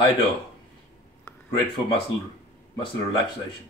Hydo, great for muscle muscle relaxation.